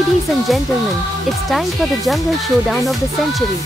Ladies and gentlemen, it's time for the jungle showdown of the century.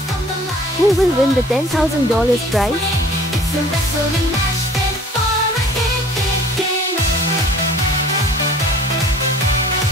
Who will win the $10,000 prize?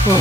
Well,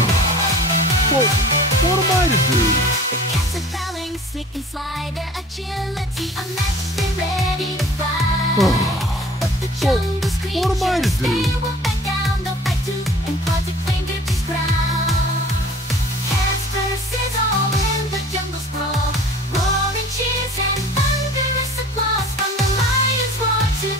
what am I to do? The cats are bowing, slick and slide, their agility, a match they're ready to fight. Oh, but the jungle's what am I to do? they will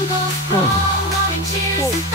What am I to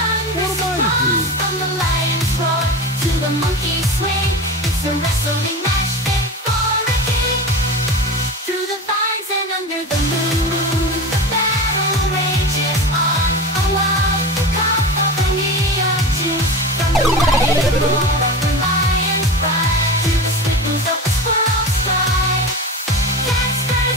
do?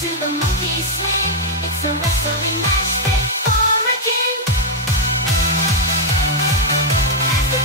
to the monkey swing. It's a wrestling match a. As the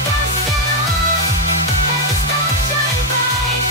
as the stars shine bright,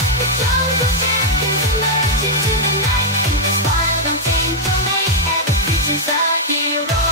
the champions emerge into the night. In wild, untamed domain, every creature's a hero.